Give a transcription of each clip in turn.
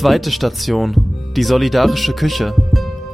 Zweite Station. Die solidarische Küche.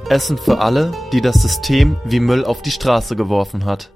Essen für alle, die das System wie Müll auf die Straße geworfen hat.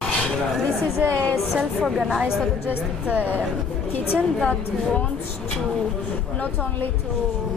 This is a self-organized autogested uh, kitchen that wants to not only to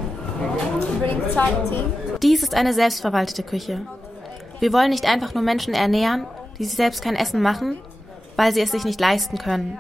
bring charity. Dies ist eine selbstverwaltete Küche. Wir wollen nicht einfach nur Menschen ernähren, die sich selbst kein Essen machen, weil sie es sich nicht leisten können,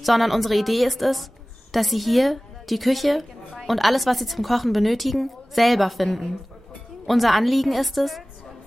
sondern unsere Idee ist es, dass sie hier die Küche und alles, was sie zum Kochen benötigen, selber finden. Unser Anliegen ist es,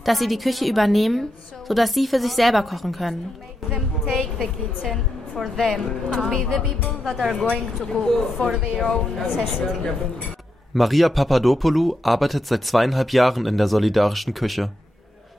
dass sie die Küche übernehmen, sodass sie für sich selber kochen können. Them take the kitchen for them to be the people that are going to cook for their own necessity. Maria Papadopoulou arbeitet seit zweieinhalb Jahren in der solidarischen Küche.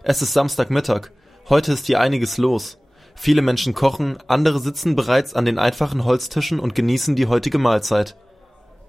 Es ist Samstagmittag. Heute ist hier einiges los. Viele Menschen kochen, andere sitzen bereits an den einfachen Holztischen und genießen die heutige Mahlzeit.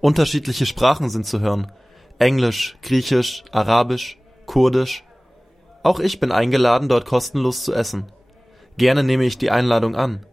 Unterschiedliche Sprachen sind zu hören. Englisch, Griechisch, Arabisch, Kurdisch. Auch ich bin eingeladen, dort kostenlos zu essen. Gerne nehme ich die Einladung an.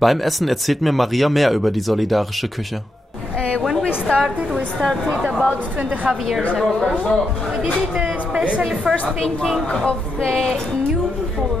Beim Essen erzählt mir Maria mehr über die solidarische Küche. Uh, when we started, we started about two and a half years ago. We did it uh, especially first thinking of the new poor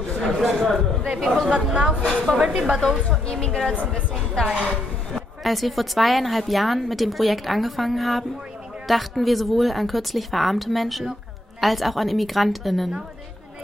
the people that now poverty, but also immigrants at the same time. Als wir vor zweieinhalb Jahren mit dem Projekt angefangen haben, dachten wir sowohl an kürzlich verarmte Menschen als auch an Immigrantinnen.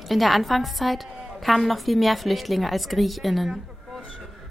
In der Anfangszeit kamen noch viel mehr Flüchtlinge als Griechinnen.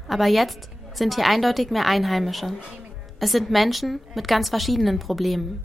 Aber jetzt sind hier eindeutig mehr Einheimische. Es sind Menschen mit ganz verschiedenen Problemen.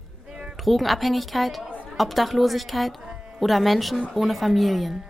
Drogenabhängigkeit, Obdachlosigkeit oder Menschen ohne Familien.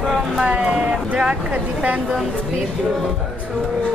From uh, drug dependent people to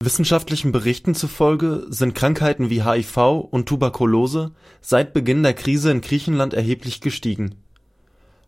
Wissenschaftlichen Berichten zufolge sind Krankheiten wie HIV und Tuberkulose seit Beginn der Krise in Griechenland erheblich gestiegen.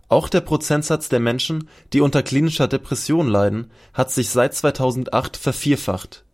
Auch der Prozentsatz der Menschen, die unter klinischer Depression leiden, hat sich seit 2008 vervierfacht.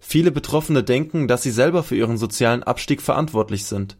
Viele Betroffene denken, dass sie selber für ihren sozialen Abstieg verantwortlich sind.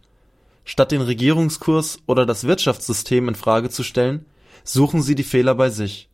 Statt den Regierungskurs oder das Wirtschaftssystem in Frage zu stellen, suchen sie die Fehler bei sich.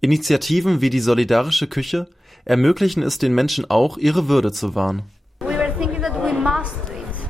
Initiativen wie die Solidarische Küche ermöglichen es den Menschen auch, ihre Würde zu wahren.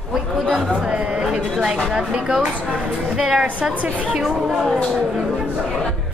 We couldn't uh, leave it like that because there are such a few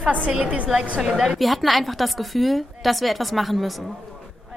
facilities like Solidarity. Wir hatten einfach das Gefühl, dass wir etwas machen müssen.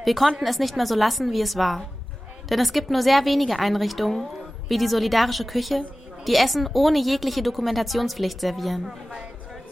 Wir konnten es nicht mehr so lassen, wie es war. Denn es gibt nur sehr wenige Einrichtungen, wie die Solidarische Küche, die Essen ohne jegliche Dokumentationspflicht servieren.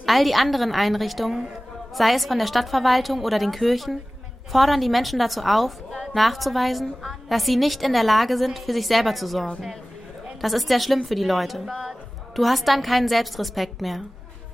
All die anderen Einrichtungen, sei es von der Stadtverwaltung oder den Kirchen, fordern die Menschen dazu auf, nachzuweisen, dass sie nicht in der Lage sind, für sich selber zu sorgen. Das ist sehr schlimm für die Leute. Du hast dann keinen Selbstrespekt mehr.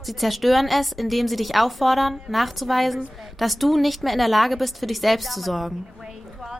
Sie zerstören es, indem sie dich auffordern, nachzuweisen, dass du nicht mehr in der Lage bist, für dich selbst zu sorgen.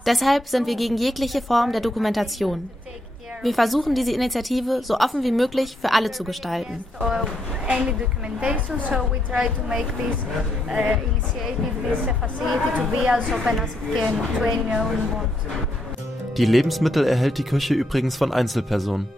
Deshalb sind wir gegen jegliche Form der Dokumentation. Wir versuchen diese Initiative so offen wie möglich für alle zu gestalten. uh. Die Lebensmittel erhält die Küche übrigens von Einzelpersonen.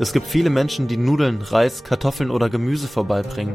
Es gibt viele Menschen, die Nudeln, Reis, Kartoffeln oder Gemüse vorbeibringen.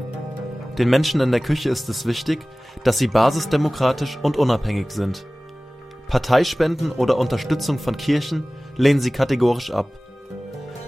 Den Menschen in der Küche ist es wichtig, dass sie basisdemokratisch und unabhängig sind. Parteispenden oder Unterstützung von Kirchen lehnen sie kategorisch ab.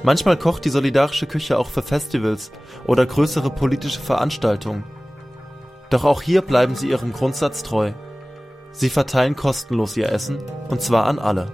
Manchmal kocht die solidarische Küche auch für Festivals oder größere politische Veranstaltungen. Doch auch hier bleiben sie ihrem Grundsatz treu. Sie verteilen kostenlos ihr Essen, und zwar an alle.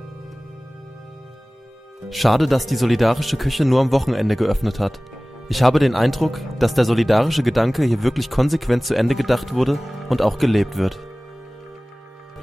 Schade, dass die solidarische Küche nur am Wochenende geöffnet hat. Ich habe den Eindruck, dass der solidarische Gedanke hier wirklich konsequent zu Ende gedacht wurde und auch gelebt wird.